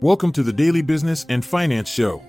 Welcome to the Daily Business and Finance Show.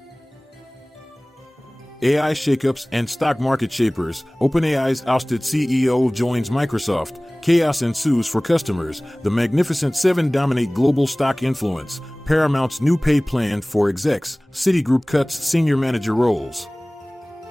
AI shakeups and stock market shapers. OpenAI's ousted CEO joins Microsoft. Chaos ensues for customers. The Magnificent Seven dominate global stock influence. Paramount's new pay plan for execs. Citigroup cuts senior manager roles.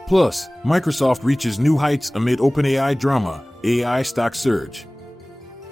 Plus, Microsoft reaches new heights amid OpenAI drama. AI stock surge.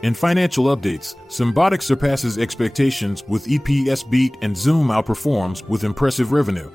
In financial updates, Symbotic surpasses expectations with EPS beat and Zoom outperforms with impressive revenue.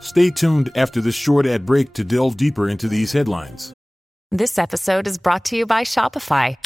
Stay tuned after this short ad break to delve deeper into these headlines. This episode is brought to you by Shopify.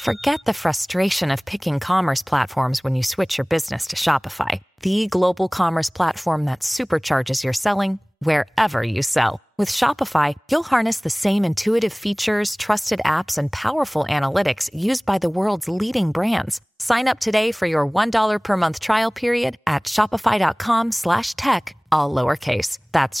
Forget the frustration of picking commerce platforms when you switch your business to Shopify, the global commerce platform that supercharges your selling wherever you sell. With Shopify, you'll harness the same intuitive features, trusted apps, and powerful analytics used by the world's leading brands. Sign up today for your $1 per month trial period at shopify.com slash tech, all lowercase. That's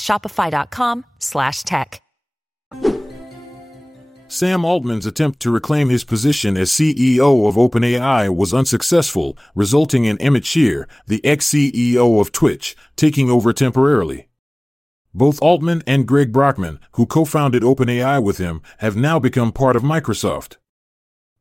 shopify.com slash tech. Sam Altman's attempt to reclaim his position as CEO of OpenAI was unsuccessful, resulting in Emmett Shear, the ex-CEO of Twitch, taking over temporarily. Both Altman and Greg Brockman, who co founded OpenAI with him, have now become part of Microsoft.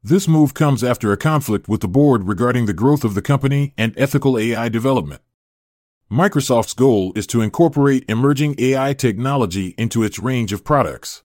This move comes after a conflict with the board regarding the growth of the company and ethical AI development. Microsoft's goal is to incorporate emerging AI technology into its range of products.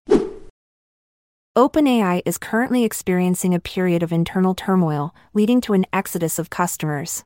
OpenAI is currently experiencing a period of internal turmoil, leading to an exodus of customers.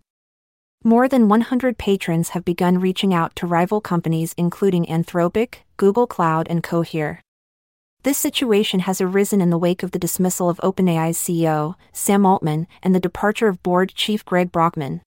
More than 100 patrons have begun reaching out to rival companies including Anthropic, Google Cloud, and Cohere. This situation has arisen in the wake of the dismissal of OpenAI's CEO, Sam Altman, and the departure of board chief Greg Brockman.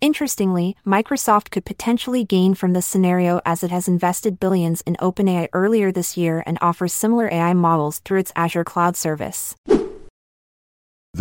Interestingly, Microsoft could potentially gain from this scenario as it has invested billions in OpenAI earlier this year and offers similar AI models through its Azure cloud service.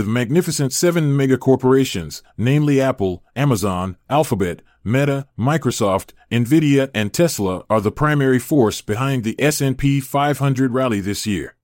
The magnificent seven megacorporations, namely Apple, Amazon, Alphabet, Meta, Microsoft, Nvidia, and Tesla, are the primary force behind the S&P 500 rally this year.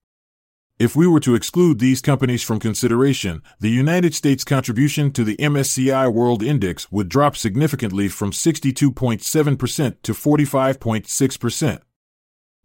If we were to exclude these companies from consideration, the United States contribution to the MSCI World Index would drop significantly from 62.7% to 45.6%.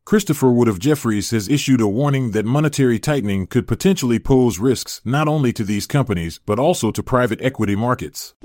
Christopher Wood of Jefferies has issued a warning that monetary tightening could potentially pose risks not only to these companies but also to private equity markets.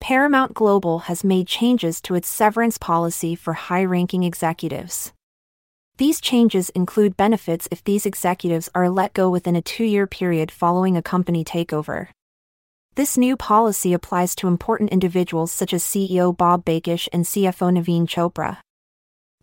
Paramount Global has made changes to its severance policy for high ranking executives. These changes include benefits if these executives are let go within a two year period following a company takeover. This new policy applies to important individuals such as CEO Bob Bakish and CFO Naveen Chopra.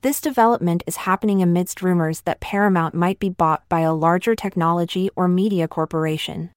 This development is happening amidst rumors that Paramount might be bought by a larger technology or media corporation.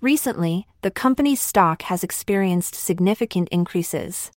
Recently, the company's stock has experienced significant increases.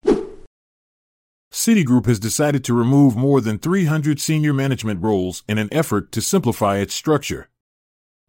Citigroup has decided to remove more than 300 senior management roles in an effort to simplify its structure.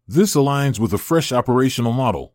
This aligns with a fresh operational model.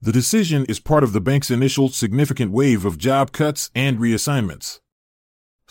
The decision is part of the bank's initial significant wave of job cuts and reassignments.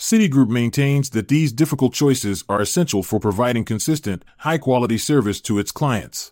Citigroup maintains that these difficult choices are essential for providing consistent, high quality service to its clients.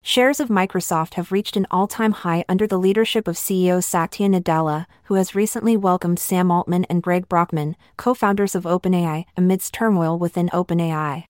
Shares of Microsoft have reached an all time high under the leadership of CEO Satya Nadella, who has recently welcomed Sam Altman and Greg Brockman, co founders of OpenAI, amidst turmoil within OpenAI.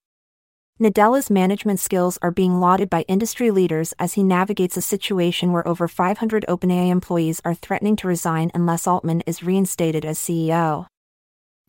Nadella's management skills are being lauded by industry leaders as he navigates a situation where over 500 OpenAI employees are threatening to resign unless Altman is reinstated as CEO.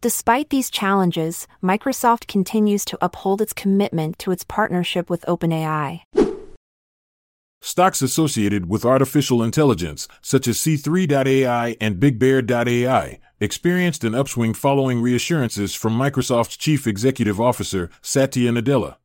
Despite these challenges, Microsoft continues to uphold its commitment to its partnership with OpenAI. Stocks associated with artificial intelligence, such as C3.ai and BigBear.ai, experienced an upswing following reassurances from Microsoft's chief executive officer, Satya Nadella.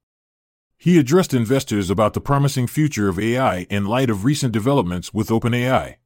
He addressed investors about the promising future of AI in light of recent developments with OpenAI.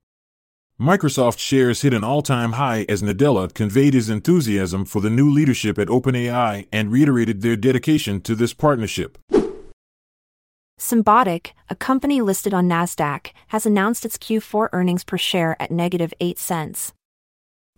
Microsoft shares hit an all time high as Nadella conveyed his enthusiasm for the new leadership at OpenAI and reiterated their dedication to this partnership. Symbotic, a company listed on NASDAQ, has announced its Q4 earnings per share at negative 8 cents.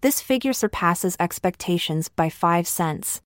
This figure surpasses expectations by 5 cents.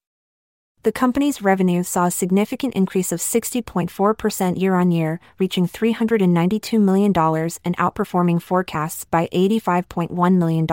The company's revenue saw a significant increase of 60.4% year on year, reaching $392 million and outperforming forecasts by $85.1 million.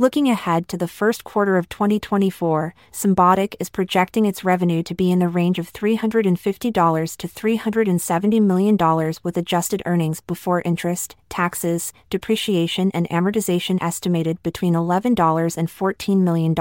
Looking ahead to the first quarter of 2024, Symbotic is projecting its revenue to be in the range of $350 to $370 million with adjusted earnings before interest, taxes, depreciation, and amortization estimated between $11 and $14 million.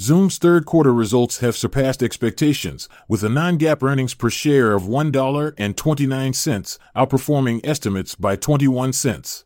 Zoom's third quarter results have surpassed expectations, with a non GAAP earnings per share of $1.29, outperforming estimates by 21 cents.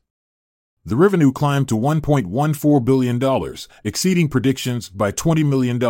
The revenue climbed to $1.14 billion, exceeding predictions by $20 million.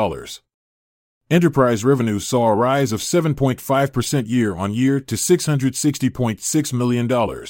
Enterprise revenue saw a rise of 7.5% year on year to $660.6 million.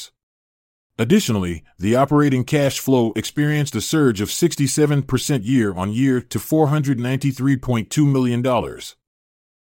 Additionally, the operating cash flow experienced a surge of 67% year on year to $493.2 million.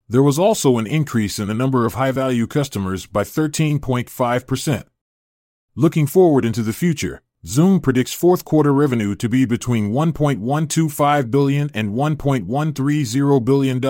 There was also an increase in the number of high value customers by 13.5%. Looking forward into the future, Zoom predicts fourth quarter revenue to be between $1.125 billion and $1.130 billion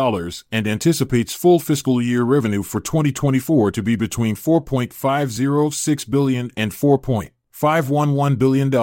and anticipates full fiscal year revenue for 2024 to be between $4.506 billion and $4.511 billion.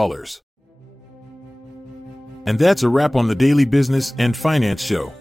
And that's a wrap on the Daily Business and Finance Show.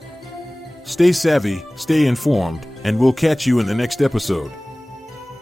Stay savvy, stay informed, and we'll catch you in the next episode.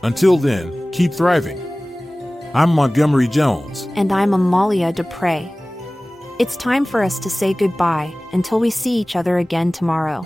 Until then, keep thriving. I'm Montgomery Jones. And I'm Amalia Dupre. It's time for us to say goodbye until we see each other again tomorrow.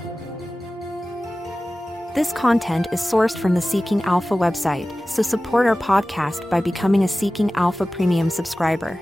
This content is sourced from the Seeking Alpha website, so support our podcast by becoming a Seeking Alpha Premium subscriber.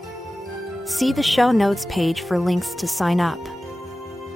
See the show notes page for links to sign up.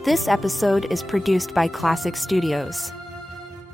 This episode is produced by Klassic Studios.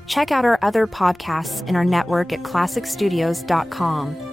Check out our other podcasts in our network at klassicstudios.com.